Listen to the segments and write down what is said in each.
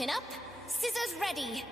Chin up, scissors ready.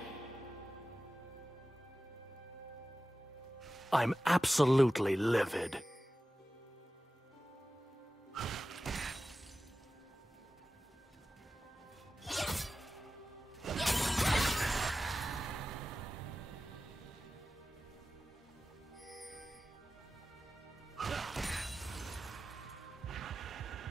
I'm absolutely livid.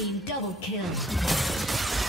Team double kill.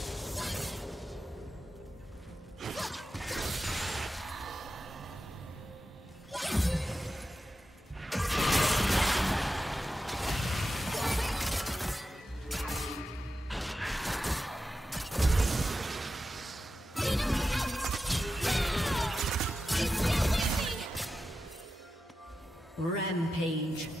Rampage.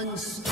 Unstoppable.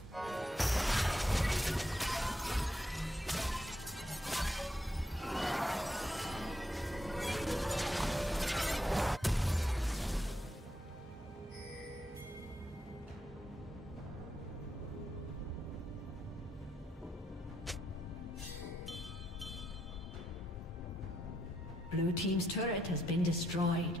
Blue Team's turret has been destroyed.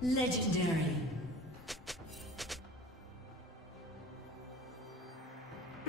Legendary.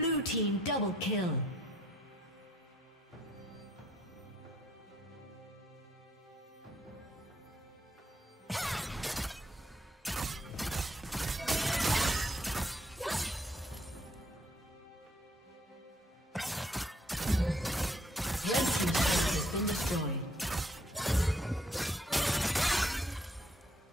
Blue Team double kill.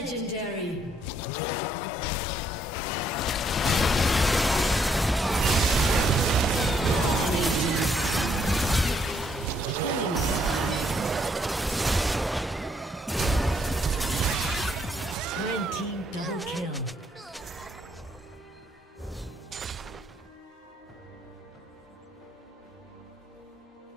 Legendary.